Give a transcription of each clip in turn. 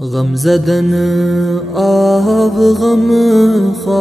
Gamzeden ah gamı khar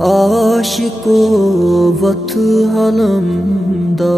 Aşık o vat halamdar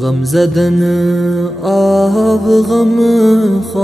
Gamzeden ah gamı khar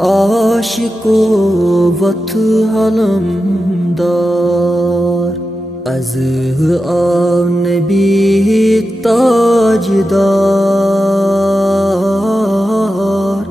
Aşık o vat halamdar خار عاشق و وط حلم دار از آن نبی تاجدار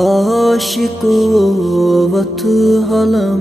عاشق و وط حلم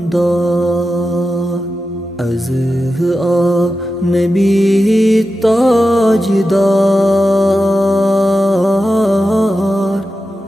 دار از آن نبی تاجدار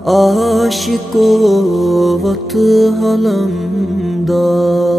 عاشق و وط حلم دار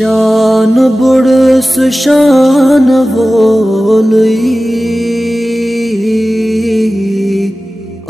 शान बुड़ सुशान बोलई।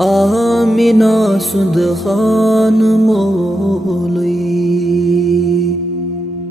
आमिना सुद खान मोलई।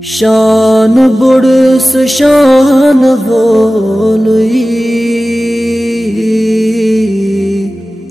शान बुड़ सुशान बोलई।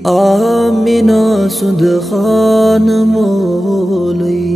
आमिना सुद खान मोलई।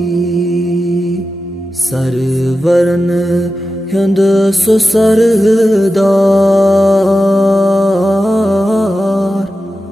sarı varını Yönde su sarı dar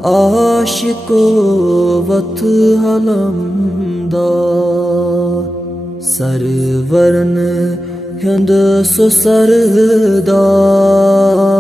Aşık ovatı halamdar Sarı varını Yönde su sarı dar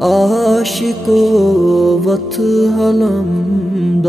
Aşık ovatı halamdar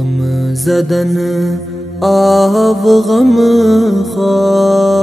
غم زدن آب غم خار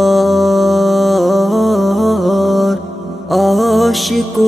عاشق و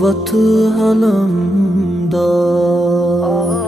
وط حلم دار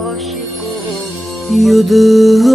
يد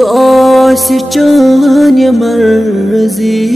آس چان مرزي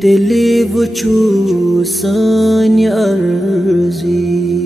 تلي وچو سان ارزي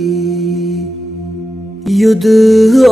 युद्ध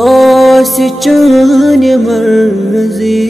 आसिचान्य मर्जी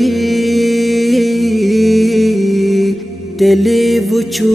तेले वुचु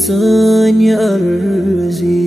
सान्य अर्जी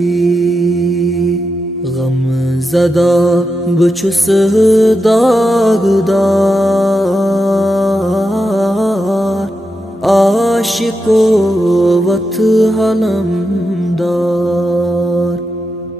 गम zada buçu dağdar Aşık o vatı halamdar.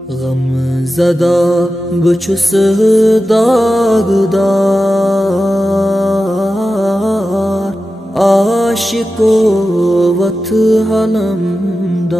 Gam zada Bıçısı dağdar Aşık o vatı hanımdar.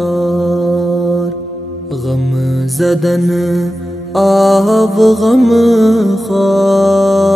Gamı zadanı av gamı khar.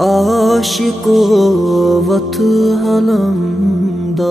Aşık o vatı hanımdar.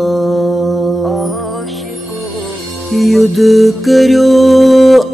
युद्ध करो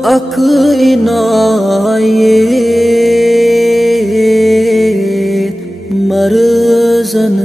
अख इनाये मरजन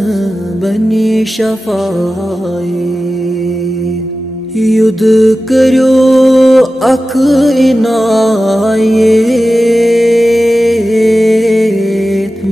बनी शफाए युद्ध करो अख इनाये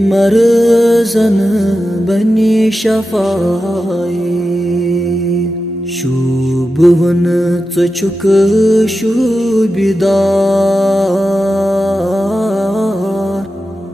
मरजन बनी शफाए शुभवन चुक शुबिदार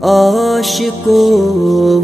आशिको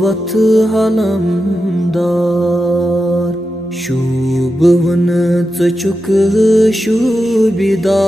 वथ हलमदार। शुभवन चुक शुबिदार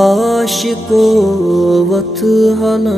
आशिको वथ हलमदार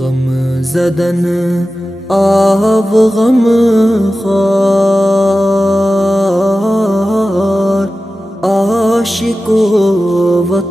गम زدن آب غم خار عاشق و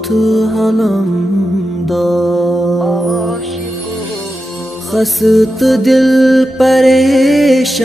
حلم دار. خست دل پریشان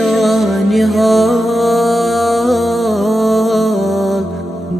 حال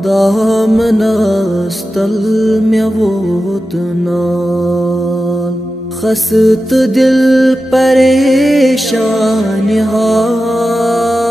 دامن استل میوت نال خست دل پریشان حال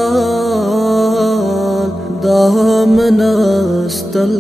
دامن استل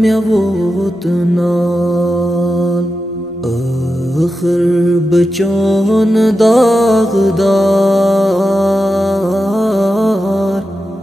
مې ووتنال اخر بچون داغدار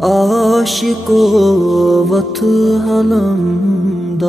عاشق وت Hayatı hanımdar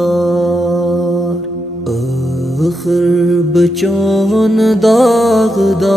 Ahır bıçağın dağdar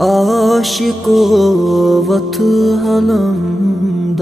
Aşık o vatı hanımdar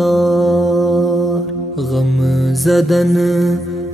Gım zeden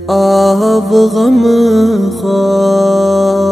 av gım khar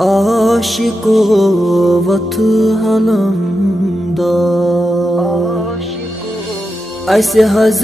Aşık o vatı hanımdar असे हज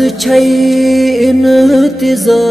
इंतजारी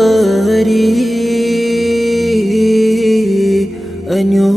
अनु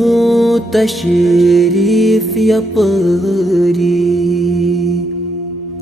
तशरीफ़ यपरी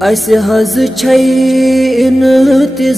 असे हज इंतजारी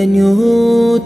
अनु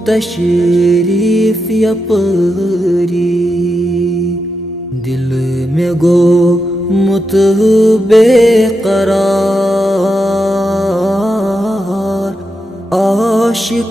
तशरीफ़ यपरी दिल में गो मुत बेकरार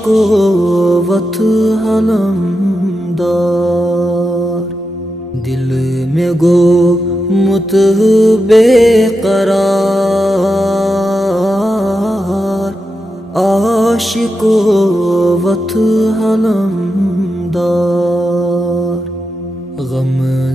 को वत हलमदार दिल में गो मुत बेकरार को वत हलमदार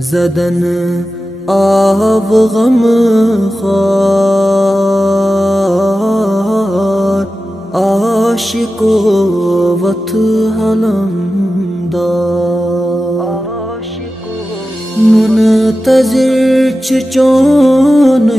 زدن آب غم خار عاشق وت حلم دار منتظر چچونی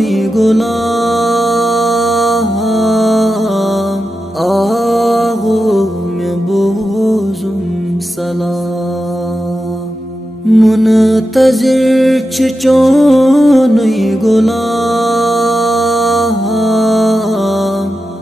çiçeği gulam.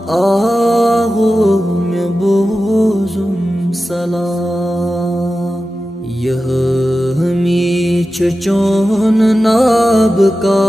Ahum bozum salam. Yah mi çiçeğin nabkar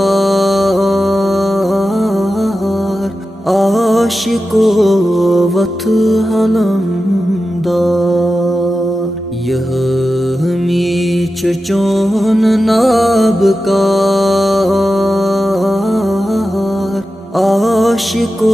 aşık o vat यह मीच चोन नाब का आशिको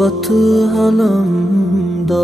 वथ हलमदार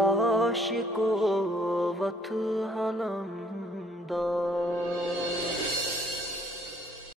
आशिको वथ हलमदार